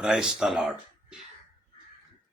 கிரைஸ்தலாட்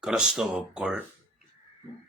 கிறிஸ்துவுக்குள்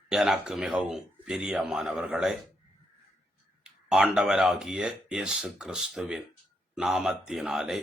எனக்கு மிகவும் பிரியமானவர்களே ஆண்டவராகிய இயேசு கிறிஸ்துவின் நாமத்தினாலே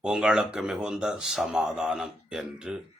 உங்களுக்கு மிகுந்த சமாதானம் என்று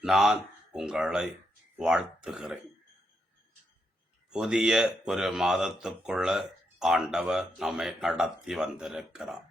நான் உங்களை வாழ்த்துகிறேன். புதிய ஒரு மாதத்துக்குள்ள ஆண்டவர் நம்மை நடத்தி வந்திருக்கிறார்.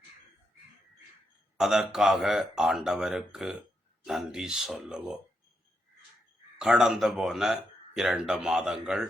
அதற்காக ஆண்டவருக்கு நன்றி சொல்லுவோம் கடந்து போன இரண்டு மாதங்கள்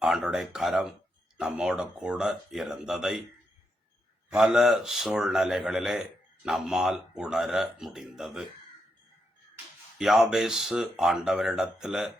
ஆண்டுடைய கரம் நம்மோட கூட இருந்ததை பல சூழ்நிலைகளிலே நம்மால் உணர முடிந்தது. யாபேசு ஆண்டவரிடத்தில்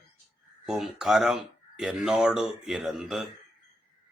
உம் கரம் என்னோடு இருந்து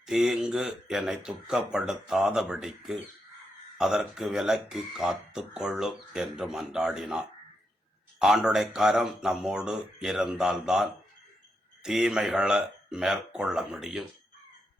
தீங்கு என்னை துக்கப்படுத்தாதபடிக்கு அதற்கு விலக்கி காத்து கொள்ளும் என்று மன்றாடினார். ஆண்டுடைய கரம் நம்மோடு இருந்தால்தான் தீமைகளை மேற்கொள்ள முடியும்.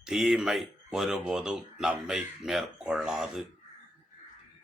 தீமை ஒருபோதும் நம்மை மேற்கொள்ளாது.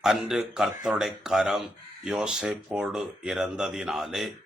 அன்று கர்த்தருடைய கரம் யோசேப்போடு இருந்ததினாலே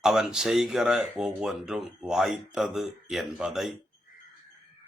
அவன் செய்கிற ஒவ்வொன்றும் வாய்த்தது என்பதை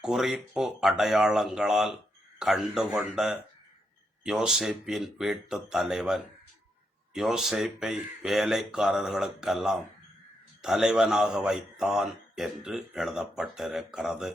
குறிப்பு அடையாளங்களால் கண்டுகொண்ட யோசேப்பின் வீட்டு தலைவன். யோசேப்பை வேலைக்காரர்களுக்கெல்லாம் தலைவனாக வைத்தான் என்று எழுதப்பட்டிருக்கிறது.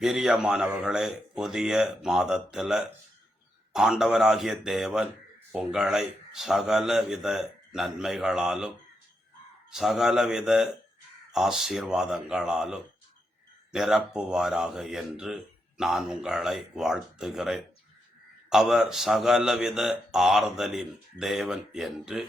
பிரியமானவர்களே புதிய மாதத்தில் ஆண்டவராகிய தேவன் உங்களை சகலவித நன்மைகளாலும் சகலவித ஆசீர்வாதங்களாலும் நிரப்புவாராக என்று நான் உங்களை வாழ்த்துகிறேன். அவர் சகலவித ஆறுதலின் தேவன் என்று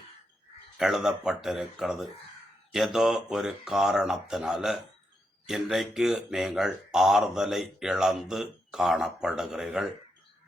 எழுதப்பட்டிருக்கிறது. ஏதோ ஒரு காரணத்தினால இன்றைக்கு நீங்கள் ஆறுதலை இழந்து காணப்படுகிறீர்கள்.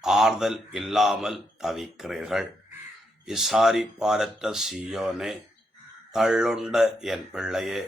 ஆறுதல் இல்லாமல் தவிக்கிறீர்கள். விசாரிப்பாரற்ற சியோனே தள்ளுண்ட என் பிள்ளையே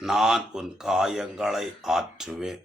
நான் உன் காயங்களை ஆற்றுவேன்.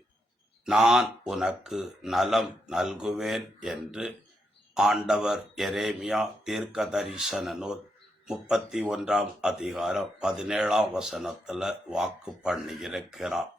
நான் உனக்கு நலம் நல்குவேன் என்று ஆண்டவர் எரேமியா தீர்க்க தரிசன நூல் முப்பத்தி ஒன்றாம் அதிகாரம் பதினேழாம் வசனத்தில் வாக்கு பண்ணியிருக்கிறார்.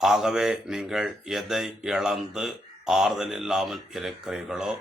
ஆகவே நீங்கள் எதை இழந்து ஆறுதல் இல்லாமல் இருக்கிறீர்களோ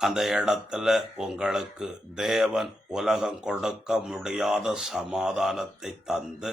அந்த இடத்துல உங்களுக்கு தேவன் உலகம் கொடுக்க முடியாத சமாதானத்தை தந்து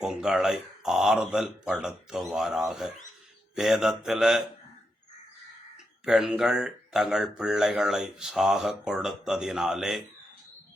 உங்களை ஆறுதல் படுத்துவாராக. வேதத்தில் பெண்கள் தங்கள் பிள்ளைகளை சாக கொடுத்ததினாலே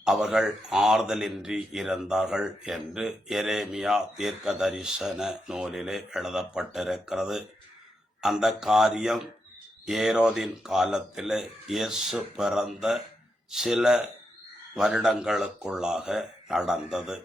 அவர்கள் ஆறுதலின்றி இருந்தார்கள் என்று எரேமியா தீர்க்க தரிசன நூலிலே எழுதப்பட்டிருக்கிறது. அந்த காரியம் ஏரோதின் காலத்தில் இயேசு பிறந்த சில வருடங்களுக்குள்ளாக நடந்தது.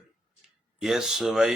இயேசுவை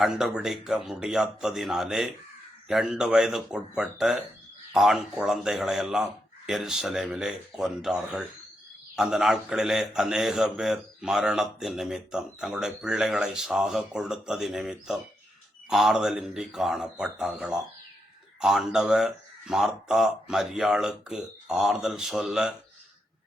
கண்டுபிடிக்க முடியாததினாலே ரெண்டு வயதுக்குட்பட்ட ஆண் குழந்தைகளையெல்லாம் எருசலேமிலே கொன்றார்கள். அந்த நாட்களிலே அநேக பேர் மரணத்தின் நிமித்தம் தங்களுடைய பிள்ளைகளை சாக கொடுத்தது நிமித்தம் ஆறுதலின்றி காணப்பட்டார்களாம். ஆண்டவர் மார்த்தா மரியாளுக்கு ஆறுதல் சொல்ல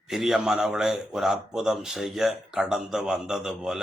பிரியமானவர்களே ஒரு அற்புதம் செய்ய கடந்து வந்தது போல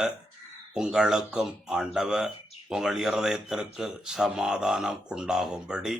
உங்களுக்கும் ஆண்டவர் உங்கள் இருதயத்திற்கு சமாதானம் உண்டாகும்படி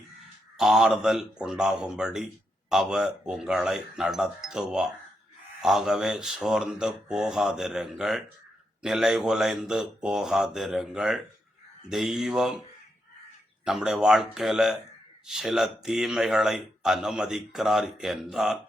ஆறுதல் உண்டாகும்படி அவர் உங்களை நடத்துவார் ஆகவே சோர்ந்து போகாதிருங்கள் நிலைகுலைந்து போகாதிருங்கள். தெய்வம் நம்முடைய வாழ்க்கையில் சில தீமைகளை அனுமதிக்கிறார் என்றால்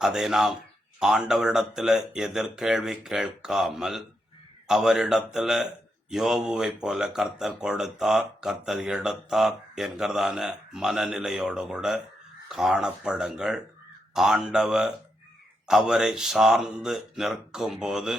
அதை நாம் ஆண்டவரிடத்தில் எதிர்கேள்வி கேட்காமல் அவரிடத்தில் யோபுவை போல கர்த்தர் கொடுத்தார் கர்த்தர் எடுத்தார் என்கிறதான மனநிலையோடு கூட காணப்படுங்கள். ஆண்டவர் அவரை சார்ந்து நிற்கும்போது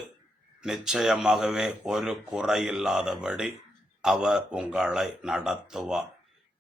நிச்சயமாகவே ஒரு குறையில்லாதபடி அவர் உங்களை நடத்துவார்.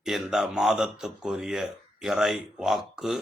இந்த மாதத்துக்குரிய இறை வாக்கு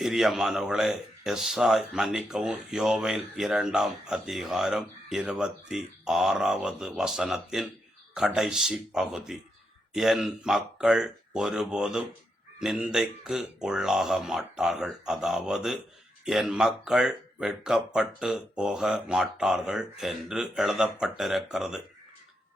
பிரியமானவர்களே எஸ்ஆய் மன்னிக்கவும். யோவேல் இரண்டாம் அதிகாரம் இருபத்தி ஆறாவது வசனத்தின் கடைசி பகுதி. என் மக்கள் ஒருபோதும் நிந்தைக்கு உள்ளாக மாட்டார்கள். அதாவது என் மக்கள் வெட்கப்பட்டு போக மாட்டார்கள் என்று எழுதப்பட்டிருக்கிறது.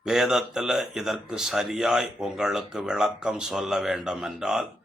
வேதத்தில் இதற்கு சரியாய் உங்களுக்கு விளக்கம் சொல்ல வேண்டுமென்றால்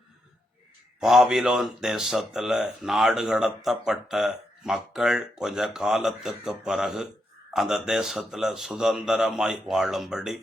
பாபிலோன் தேசத்தில் நாடு கடத்தப்பட்ட மக்கள் கொஞ்ச காலத்துக்கு பிறகு அந்த தேசத்தில் சுதந்திரமாய் வாழும்படி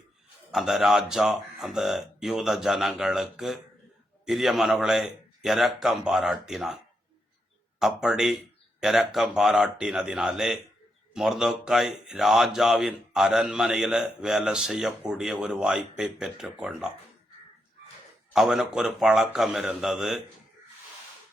அந்த ராஜா அந்த யூத ஜனங்களுக்கு பிரியமனவர்களை இரக்கம் பாராட்டினான். அப்படி இரக்கம் பாராட்டினதினாலே மொர்தோக்காய் ராஜாவின் அரண்மனையில் வேலை செய்யக்கூடிய ஒரு வாய்ப்பை பெற்றுக்கொண்டான். அவனுக்கு ஒரு பழக்கம் இருந்தது.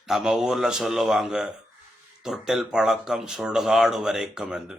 நம்ம ஊரில் சொல்லுவாங்க தொட்டில் பழக்கம் சுடுகாடு வரைக்கும் என்று.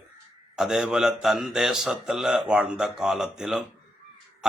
அதே போல் தன் தேசத்தில் வாழ்ந்த காலத்திலும்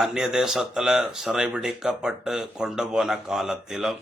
அந்நிய தேசத்தில் சிறைபிடிக்கப்பட்டு கொண்டு போன காலத்திலும்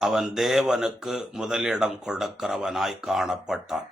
அவன் தேவனுக்கு முதலிடம் கொடுக்கிறவனாய் காணப்பட்டான்.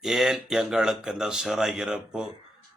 ஏன் எங்களுக்கு இந்த சிறையிருப்பு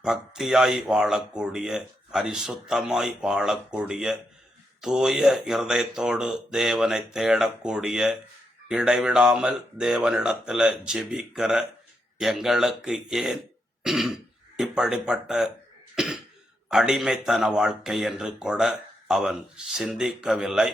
பக்தியாய் வாழக்கூடிய பரிசுத்தமாய் வாழக்கூடிய தூய இருதயத்தோடு தேவனை தேடக்கூடிய இடைவிடாமல் தேவனிடத்தில் ஜெபிக்கிற எங்களுக்கு ஏன் இப்படிப்பட்ட அடிமைத்தன வாழ்க்கை என்று கூட அவன் சிந்திக்கவில்லை.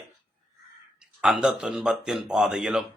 அந்த துன்பத்தின் பாதையிலும்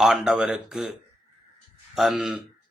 ஆண்டவருக்கு தன்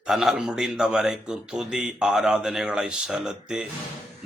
தன்னால் முடிந்த வரைக்கும் துதி ஆராதனைகளை செலுத்தி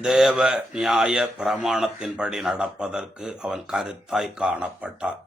தேவ நியாய பிரமாணத்தின்படி நடப்பதற்கு அவன் கருத்தாய் காணப்பட்டான்.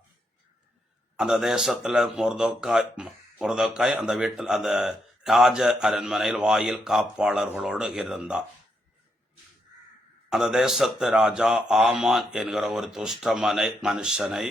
அந்த தேசத்தில் முர்தோக்காய் முர்தோக்காய் அந்த வீட்டில் அந்த ராஜ அரண்மனையில் வாயில் காப்பாளர்களோடு இருந்தான். அந்த தேசத்து ராஜா ஆமான் என்கிற ஒரு துஷ்டமனை மனுஷனை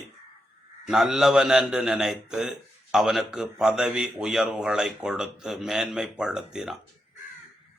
நல்லவன் என்று நினைத்து அவனுக்கு பதவி உயர்வுகளை கொடுத்து மேன்மைப்படுத்தினான்.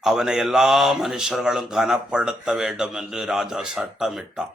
அவனை எல்லா மனுஷர்களும் கனப்படுத்த வேண்டும் என்று ராஜா சட்டமிட்டான்.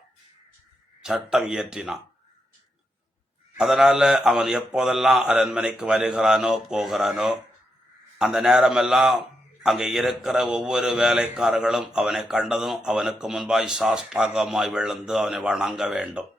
சட்டம் இயற்றினான். அதனால் அவன் எப்போதெல்லாம் அரண்மனைக்கு வருகிறானோ போகிறானோ அந்த நேரமெல்லாம் அங்கே இருக்கிற ஒவ்வொரு வேலைக்காரர்களும் அவனை கண்டதும் அவனுக்கு முன்பாய் சாஷ்டாகமாய் விழுந்து அவனை வணங்க வேண்டும்.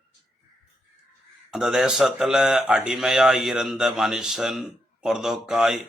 அந்த தேசத்தில் அடிமையாய் இருந்த மனுஷன் ஒருதோக்காய்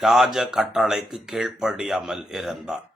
ராஜ கட்டளைக்கு கீழ்ப்படியாமல் இருந்தான்.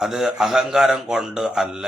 அது அகங்காரம் கொண்டு அல்ல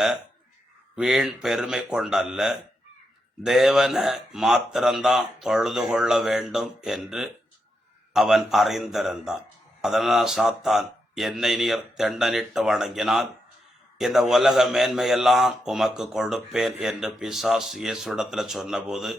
வீண் பெருமை கொண்டல்ல தேவனை மாத்திரம்தான் தொழுது கொள்ள வேண்டும் என்று அவன் அறிந்திருந்தான். அதனால் சாத்தான் என்னை நீர் தெண்டனிட்டு வணங்கினால் இந்த உலக மேன்மையெல்லாம் உமக்கு கொடுப்பேன் என்று பிசாஸ் இயேசுடத்தில் சொன்னபோது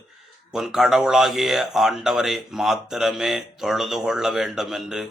உன் கடவுளாகிய ஆண்டவரை மாத்திரமே தொழுது கொள்ள வேண்டும் என்று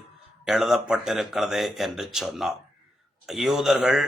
எழுதப்பட்டிருக்கிறதே என்று சொன்னார். யூதர்கள்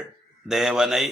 தேவனை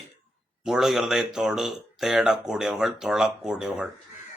முழு இருதயத்தோடு தேடக்கூடியவர்கள் தொழக்கூடியவர்கள்.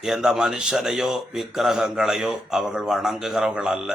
எந்த மனுஷனையோ விக்கிரகங்களையோ அவர்கள் வணங்குகிறவர்கள் அல்ல.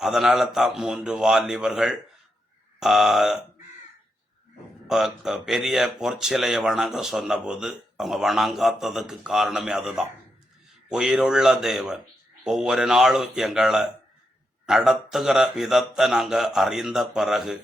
அதனால தான் மூன்று வாலிபர்கள் ஆஹ், பெரிய பொற்சிலையை வணங்க சொன்னபோது அவங்க வணங்காததுக்கு காரணமே அதுதான். உயிருள்ள தேவன் ஒவ்வொரு நாளும் எங்களை நடத்துகிற விதத்தை நாங்கள் அறிந்த பிறகு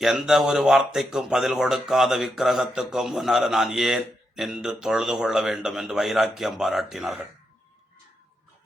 எந்த ஒரு வார்த்தைக்கும் பதில் கொடுக்காத விக்கிரகத்துக்கும் முன்னால் நான் ஏன் என்று தொழுது கொள்ள வேண்டும் என்று வைராக்கியம் பாராட்டினார்கள்.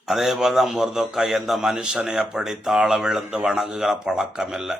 அதே போலதான் முர்தோக்கா எந்த மனுஷனை அப்படி தாழ விழுந்து வணங்குகிற பழக்கம் இல்லை.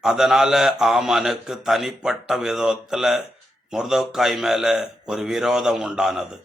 அதனால ஆமனுக்கு தனிப்பட்ட விதத்துல முருதோக்காய் மேல ஒரு விரோதம் உண்டானது.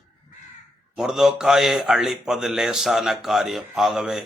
முருதோக்காயை அழிப்பது லேசான காரியம். ஆகவே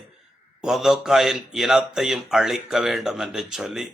முருதோக்காயின் இனத்தையும் அழிக்க வேண்டும் என்று சொல்லி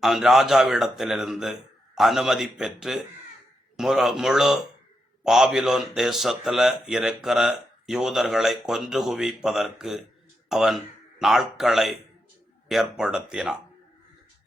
அவன் ராஜாவிடத்திலிருந்து அனுமதி பெற்று முழு பாபிலோன் தேசத்தில் இருக்கிற யூதர்களை கொன்று குவிப்பதற்கு அவன் நாட்களை ஏற்படுத்தினான்.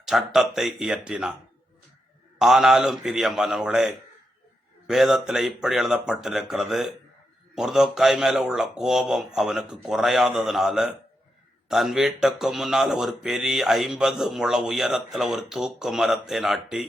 சட்டத்தை இயற்றினான். ஆனாலும் பிரியமானவர்களே வேதத்தில் இப்படி எழுதப்பட்டிருக்கிறது முருதோக்காய் மேலே உள்ள கோபம் அவனுக்கு குறையாததுனால தன் வீட்டுக்கு முன்னால் ஒரு பெரிய ஐம்பது முள உயரத்தில் ஒரு தூக்கு மரத்தை நாட்டி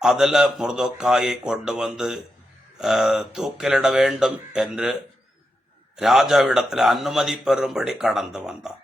அதில் முருதக்காயை கொண்டு வந்து தூக்கிலிட வேண்டும் என்று ராஜாவிடத்தில் அனுமதி பெறும்படி கடந்து வந்தான்.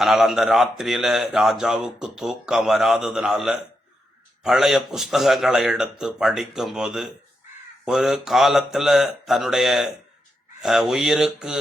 ஆனால் அந்த ராத்திரியில் ராஜாவுக்கு தூக்கம் வராததுனால பழைய புஸ்தகங்களை எடுத்து படிக்கும்போது ஒரு காலத்தில் தன்னுடைய உயிருக்கு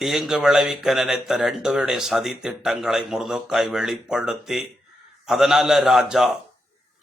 தீங்கு விளைவிக்க நினைத்த ரெண்டுவருடைய சதி திட்டங்களை முருதோக்காய் வெளிப்படுத்தி அதனால ராஜா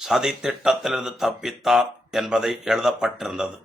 சதி திட்டத்திலிருந்து தப்பித்தார் என்பதை எழுதப்பட்டிருந்தது.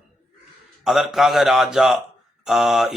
அதற்காக ராஜா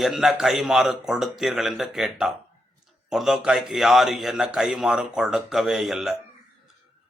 என்ன கைமாறு கொடுத்தீர்கள் என்று கேட்டார். முருதோக்காய்க்கு யாரு என்ன கைமாறும் கொடுக்கவே இல்லை.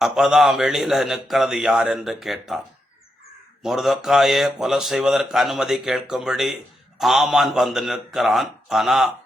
அப்பதான் வெளியில நிற்கிறது யார் என்று கேட்டான் முருதக்காயை கொலை செய்வதற்கு அனுமதி கேட்கும்படி ஆமான் வந்து நிற்கிறான். ஆனா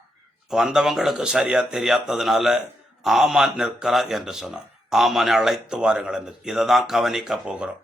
வந்தவங்களுக்கு சரியா தெரியாததுனால ஆமான் நிற்கிறார் என்று சொன்னார். ஆமானை அழைத்து வாருங்கள் என்று. இதை தான் கவனிக்க போகிறோம்.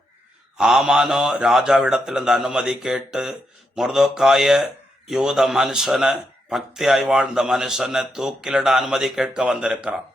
ஆமானோ ராஜாவிடத்திலிருந்து அனுமதி கேட்டு முருதோக்காய யூத மனுஷனை பக்தியாய் வாழ்ந்த மனுஷனை தூக்கிலிட அனுமதி கேட்க வந்திருக்கிறான்.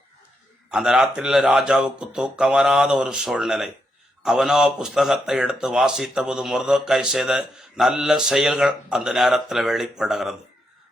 அந்த ராத்திரியில் ராஜாவுக்கு தூக்கம் வராத ஒரு சூழ்நிலை. அவனோ புஸ்தகத்தை எடுத்து வாசித்தபோது முருதக்காய் செய்த நல்ல செயல்கள் அந்த நேரத்தில் வெளிப்படுகிறது.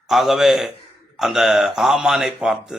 ஆகவே அந்த ஆமானை பார்த்து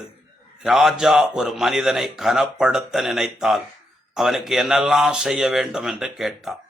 ராஜா ஒரு மனிதனை கனப்படுத்த நினைத்தால் அவனுக்கு என்னெல்லாம் செய்ய வேண்டும்? என்று கேட்டான்.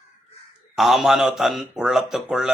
ஆமானோ தன் உள்ளத்துக்குள்ள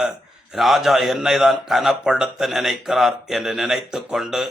ராஜா என்னை தான் கனப்படுத்த நினைக்கிறார்? என்று நினைத்து கொண்டு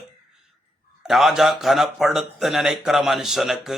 ராஜா கனப்படுத்த நினைக்கிற மனுஷனுக்கு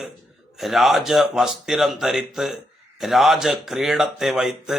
ராஜ வஸ்திரம் தரித்து ராஜ கிரீடத்தை வைத்து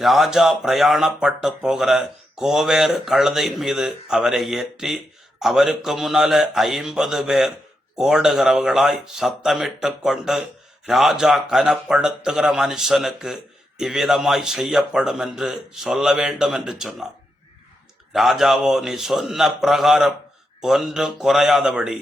ராஜா பிரயாணப்பட்டு போகிற கோவேறு கழுதையின் மீது அவரை ஏற்றி அவருக்கு முன்னால ஐம்பது பேர் ஓடுகிறவர்களாய் சத்தமிட்டு கொண்டு ராஜா கனப்படுத்துகிற மனுஷனுக்கு இவ்விதமாய் செய்யப்படும் என்று சொல்ல வேண்டும் என்று சொன்னார். ராஜாவோ நீ சொன்ன பிரகாரம் ஒன்றும் குறையாதபடி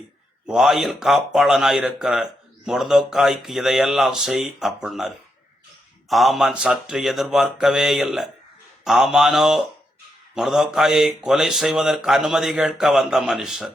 வாயில் காப்பாளனாயிருக்கிற முருதோக்காய்க்கு இதையெல்லாம் செய் அப்படின்னாரு. ஆமான் சற்று எதிர்பார்க்கவே இல்லை. ஆமானோ முர்தோக்காயை கொலை செய்வதற்கு அனுமதி கேட்க வந்த மனுஷன்.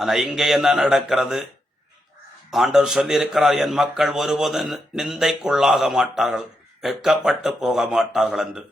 ஆனால் இங்கே என்ன நடக்கிறது? ஆண்டவர் சொல்லியிருக்கிறார் என் மக்கள் ஒருபோதும் நிந்தைக்குள்ளாக மாட்டார்கள் வெட்கப்பட்டு போக மாட்டார்கள் என்று.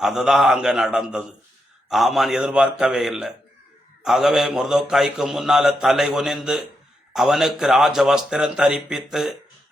அதுதான் அங்கே நடந்தது. ஆமான் எதிர்பார்க்கவே இல்லை. ஆகவே முருதோக்காய்க்கு முன்னால தலை குனிந்து அவனுக்கு ராஜ வஸ்திரம் தரிப்பித்து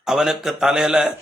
அவனுக்கு தலையில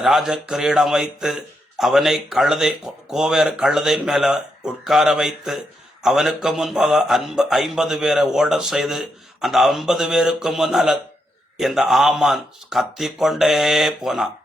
ராஜ கிரீடம் வைத்து அவனை கழுதை கோவேர கோவேறு கழுதையின் மேல உட்கார வைத்து அவனுக்கு முன்பாக அன்ப ஐம்பது பேரை ஓட செய்து அந்த ஐம்பது பேருக்கு முன்னால இந்த ஆமான் கத்திக்கொண்டே போனான்.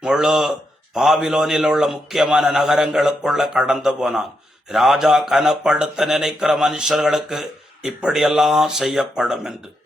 முழு பாபிலோனில் உள்ள முக்கியமான நகரங்களுக்குள்ள கடந்து போனான். ராஜா கனப்படுத்த நினைக்கிற மனுஷர்களுக்கு இப்படியெல்லாம் செய்யப்படும் என்று.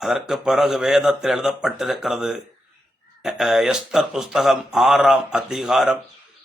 அதற்கு பிறகு வேதத்தில் எழுதப்பட்டிருக்கிறது எஸ்தர் புஸ்தகம் ஆறாம் அதிகாரம்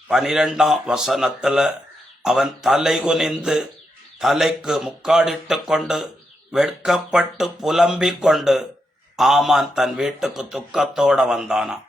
பனிரெண்டாம் வசனத்தில் அவன் தலை குனிந்து தலைக்கு முக்காடிட்டு கொண்டு வெட்கப்பட்டு புலம்பிக் கொண்டு ஆமான் தன் வீட்டுக்கு துக்கத்தோட வந்தானாம்.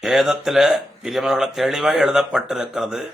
வேதத்தில் பிரியமர்களை தெளிவாக எழுதப்பட்டிருக்கிறது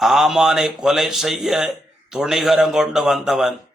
ஆமானை கொலை செய்ய துணிகரம் கொண்டு வந்தவன்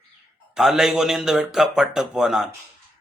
தலை குனிந்து வெட்கப்பட்டு போனான்.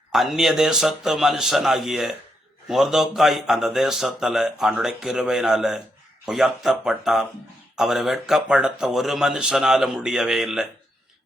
அந்நிய தேசத்து மனுஷனாகிய மொர்தோக்காய் அந்த தேசத்துல அவனுடைய கிருவையினால உயர்த்தப்பட்டார் அவரை வெட்கப்படுத்த ஒரு மனுஷனால முடியவே இல்லை.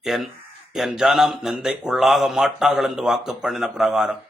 என் என் ஜனம் நிந்தைக்குள்ளாக மாட்டார்கள் என்று வாக்கு பண்ணின பிரகாரம்.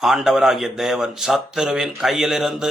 ஆண்டவராகிய தேவன் சத்துருவின் கையிலிருந்து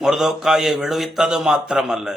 முருதோக்காயை விடுவித்தது மாத்திரமல்ல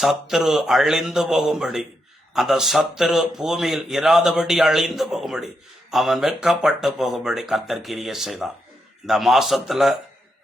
சத்துரு அழிந்து போகும்படி அந்த சத்துரு பூமியில் இராதபடி அழிந்து போகும்படி அவன் வெட்கப்பட்டு போகும்படி கர்த்தர் கிரியை செய்தான். இந்த மாசத்துல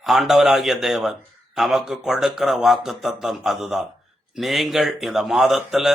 ஆண்டவராகிய தேவன் நமக்கு கொடுக்கிற வாக்கு தத்தம் அதுதான். நீங்கள் இந்த மாதத்துல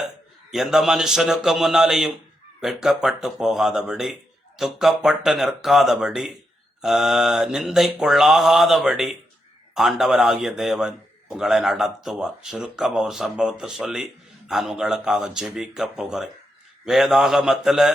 எந்த மனுஷனுக்கு முன்னாலேயும் வெட்கப்பட்டு போகாதபடி துக்கப்பட்டு நிற்காதபடி நிந்தை நிந்தைக்குள்ளாகாதபடி ஆண்டவராகிய தேவன் உங்களை நடத்துவார். சுருக்கம் ஒரு சம்பவத்தை சொல்லி நான் உங்களுக்காக ஜெபிக்க போகிறேன் வேதாகமத்தில்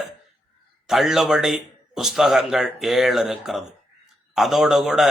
தள்ளுபடி புஸ்தகங்கள் ஏழு இருக்கிறது. அதோடு கூட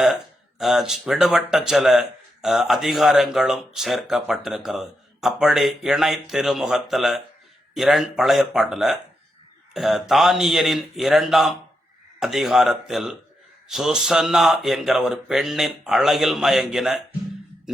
விடுபட்ட சில அதிகாரங்களும் சேர்க்கப்பட்டிருக்கிறது. அப்படி இணை திருமுகத்தில் இரண் பழையபாட்டில் தானியரின் இரண்டாம் அதிகாரத்தில் சுசன்னா என்கிற ஒரு பெண்ணின் அழகில் மயங்கின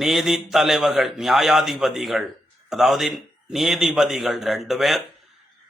நீதி தலைவர்கள் நியாயாதிபதிகள் அதாவது நீதிபதிகள் ரெண்டு பேர்.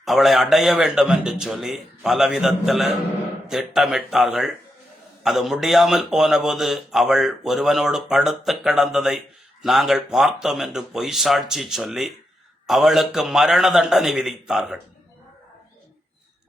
அவளை அடைய வேண்டும் என்று சொல்லி பலவிதத்தில் திட்டமிட்டார்கள். அது முடியாமல் போனபோது அவள் ஒருவனோடு படுத்து கிடந்ததை நாங்கள் பார்த்தோம் என்று பொய் சாட்சி சொல்லி அவளுக்கு மரண தண்டனை விதித்தார்கள்.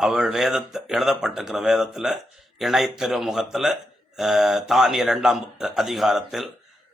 அவள் வேதத்தை எழுதப்பட்டிருக்கிற வேதத்தில் இணை திருமுகத்தில் அஹ், தானிய இரண்டாம் அதிகாரத்தில்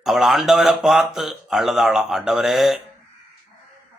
அவள் ஆண்டவரை பார்த்து அழுதாளாம் ஆண்டவரே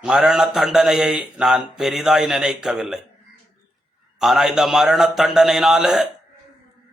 மரண தண்டனையை நான் பெரிதாய் நினைக்கவில்லை. ஆனால் இந்த மரண தண்டனையினால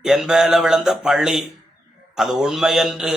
என் மேல விழுந்த பள்ளி அது உண்மை என்று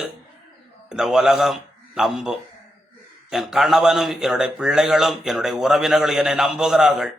இந்த உலகம் நம்பும். என் கணவனும் என்னுடைய பிள்ளைகளும் என்னுடைய உறவினர்களும் என்னை நம்புகிறார்கள்.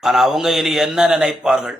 ஆனால் அவங்க இனி என்ன நினைப்பார்கள்?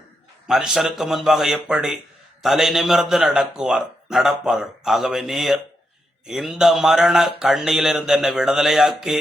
மனுஷருக்கு முன்பாக எப்படி தலை நிமிர்ந்து நடக்குவார் நடப்பார்கள்? ஆகவே நீர் இந்த மரண கண்ணியிலிருந்து என்னை விடுதலையாக்கி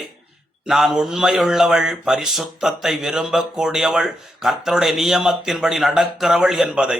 நான் உண்மையுள்ளவள் பரிசுத்தத்தை விரும்பக்கூடியவள் கர்த்தருடைய நியமத்தின்படி நடக்கிறவள் என்பதை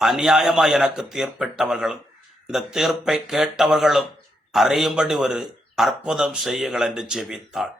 அநியாயமாய் எனக்கு தீர்ப்பிட்டவர்களும் இந்த தீர்ப்பை கேட்டவர்களும் அறியும்படி ஒரு அற்புதம் செய்யுங்கள் என்று ஜெபித்தாள்.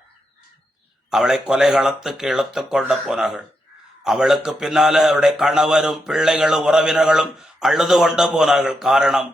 அவளை கொலைகளத்துக்கு இழுத்து கொண்டு போனார்கள். அவளுக்கு பின்னால அவருடைய கணவரும் பிள்ளைகளும் உறவினர்களும் அழுது கொண்டு போனார்கள். காரணம்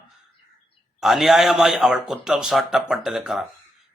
அநியாயமாய் அவள் குற்றம் சாட்டப்பட்டிருக்கிறார்.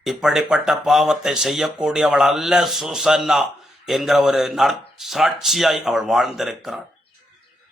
இப்படிப்பட்ட பாவத்தை செய்யக்கூடியவள் அல்ல சூசன்னா என்கிற ஒரு சாட்சியாய் அவள் வாழ்ந்திருக்கிறாள்.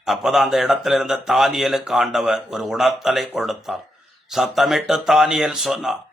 அப்பதான் அந்த இடத்துல இருந்த தானியலுக்கு ஆண்டவர் ஒரு உணர்த்தலை கொடுத்தார். சத்தமிட்டு தானியல் சொன்னார்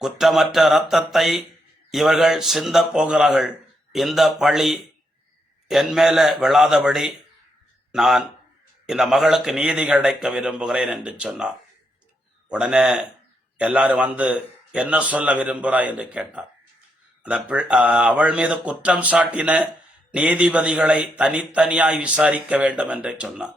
குற்றமற்ற இரத்தத்தை இவர்கள் சிந்த போகிறார்கள். இந்த பழி என் மேல விழாதபடி நான் இந்த மகளுக்கு நீதி கிடைக்க விரும்புகிறேன் என்று சொன்னார். உடனே எல்லாரும் வந்து என்ன சொல்ல விரும்புகிறாய் என்று கேட்டார். அந்த பிள்- அவள் மீது குற்றம் சாட்டின நீதிபதிகளை தனித்தனியாய் விசாரிக்க வேண்டும் என்று சொன்னார்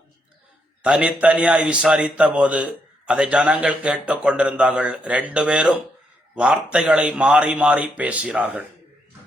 தனித்தனியாய் விசாரித்த போது அதை ஜனங்கள் கேட்டுக்கொண்டிருந்தார்கள் ரெண்டு பேரும் வார்த்தைகளை மாறி மாறி பேசினார்கள்.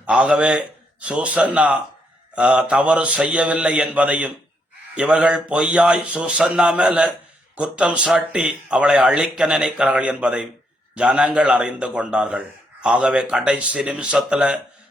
ஆகவே சூசன்னா தவறு செய்யவில்லை என்பதையும் இவர்கள் பொய்யாய் சூசன்னா மேல குற்றம் சாட்டி அவளை அழிக்க நினைக்கிறார்கள் என்பதையும் ஜனங்கள் அறிந்து கொண்டார்கள். ஆகவே கடைசி நிமிஷத்துல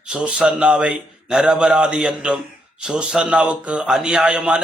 சூசன்னாவை நிரபராதி என்றும் சூசன்னாவுக்கு அநியாயமான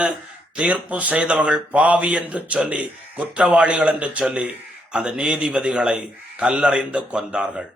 தீர்ப்பு செய்தவர்கள் பாவி என்று சொல்லி குற்றவாளிகள் என்று சொல்லி அந்த நீதிபதிகளை கல்லறிந்து கொண்டார்கள்.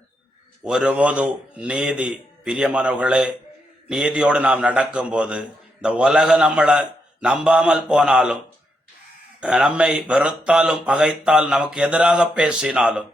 ஒருபோதும் நீதி பிரியமானவர்களே நீதியோடு நாம் நடக்கும்போது இந்த உலக நம்மளை நம்பாமல் போனாலும் நம்மை வெறுத்தாலும் பகைத்தால் நமக்கு எதிராக பேசினாலும்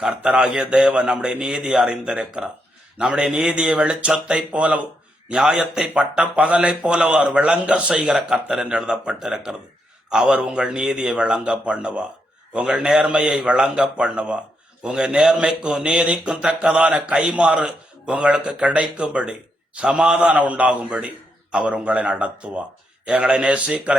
கர்த்தராகிய தேவன் நம்முடைய நீதி அறிந்திருக்கிறார். நம்முடைய நீதியை வெளிச்சத்தை போலவும் நியாயத்தை பட்ட பகலை போல அவர் விளங்க செய்கிற கர்த்தர் என்று எழுதப்பட்டிருக்கிறது. அவர் உங்கள் நீதியை விளங்க பண்ணுவார். உங்கள் நேர்மையை விளங்க பண்ணுவார். உங்கள் நேர்மைக்கும் நீதிக்கும் தக்கதான கைமாறு உங்களுக்கு கிடைக்கும்படி சமாதானம் உண்டாகும்படி அவர் உங்களை நடத்துவார். எங்களை நேசிக்கிற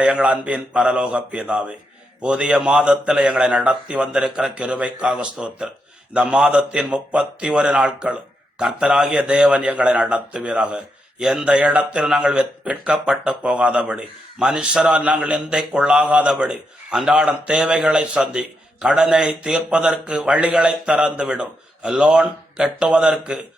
எங்கள் அன்பின் பரலோக பிதாவே புதிய மாதத்தில் எங்களை நடத்தி வந்திருக்கிற கிருபைக்காக ஸ்தோத்திரம். இந்த மாதத்தின் முப்பத்தி ஒரு நாட்கள் கர்த்தராகிய தேவன் எங்களை நடத்துவீராக. எந்த இடத்தில் நாங்கள் வெட்- வெட்கப்பட்டு போகாதபடி மனுஷரால் நாங்கள் எந்தைக்குள்ளாகாதபடி அன்றாடம் தேவைகளை சந்தி கடனை தீர்ப்பதற்கு வழிகளை திறந்துவிடும். லோன் கட்டுவதற்கு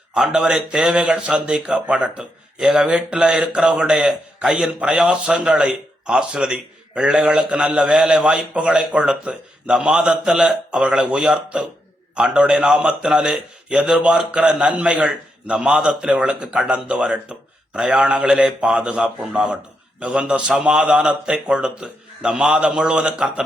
ஆண்டவரை தேவைகள் சந்திக்கப்படட்டும். எங்க வீட்டில் இருக்கிறவங்களுடைய கையின் பிரயாசங்களை ஆசிரதி பிள்ளைகளுக்கு நல்ல வேலை வாய்ப்புகளை கொடுத்து இந்த மாதத்துல அவர்களை உயர்த்தும். ஆண்டோடைய நாமத்தினாலே எதிர்பார்க்கிற நன்மைகள் இந்த மாதத்தில் இவர்களுக்கு கடந்து வரட்டும். பிரயாணங்களிலே பாதுகாப்பு உண்டாகட்டும். மிகுந்த சமாதானத்தை கொடுத்து இந்த மாதம் முழுவதும் கர்த்தர்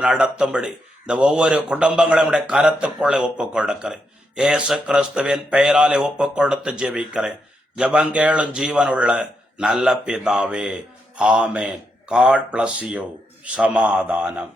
நடத்தும்படி இந்த ஒவ்வொரு குடும்பங்களையும் கரத்துக்குள்ளே ஒப்புக் கொடுக்கிறேன். ஏசு கிறிஸ்துவின் பெயராலே ஒப்புக் கொடுத்து ஜெபிக்கிறேன். ஜபங்கேளும் ஜீவன் உள்ள நல்ல பிதாவே ஆமேன். காட் பிளஸ் யூ சமாதானம்.